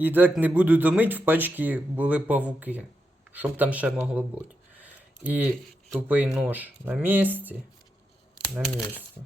І так не буду домить, в пачці були павуки. Щоб там ще могло бути. І тупий нож на місці. На місці.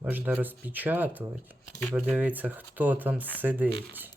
Можна розпечатувати і подивитися, хто там сидить.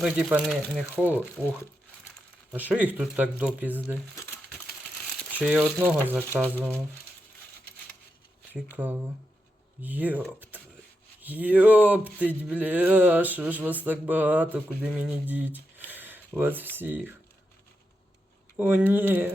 Ну, типа, не, не холод. Ух. А що їх тут так до пізди? Чи я одного заказував? Цікаво. Йопт. Йоптить, бля, що ж вас так багато, куди мені діть? Вас всіх. О, ні.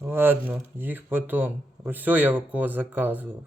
Ладно, їх потом. Ось я кого заказував.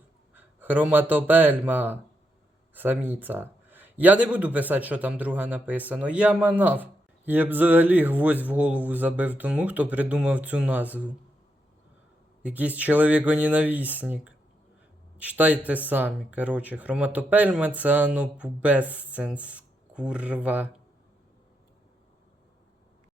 Хроматопельма. Саміця. Я не буду писати, що там друга написано. Я манав. Я б взагалі гвоздь в голову забив тому, хто придумав цю назву. Якийсь чоловіконенавісник. Читайте самі. Коротше, хроматопельма це анопубесценс. Курва.